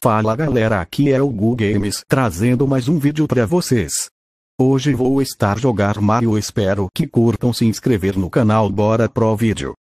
Fala galera, aqui é o Gu Games, trazendo mais um vídeo pra vocês. Hoje vou estar jogar Mario, espero que curtam se inscrever no canal, bora pro vídeo.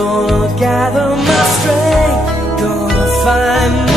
gonna gather my strength, gonna find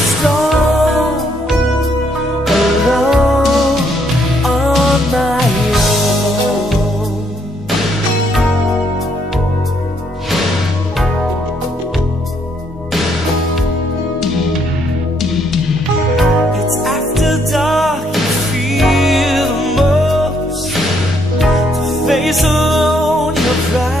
is you're right.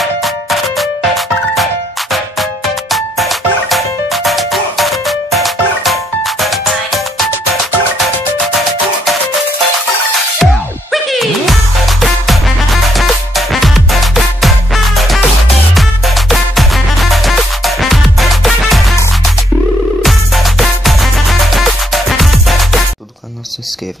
Se inscreva.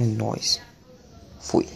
É nóis. Fui.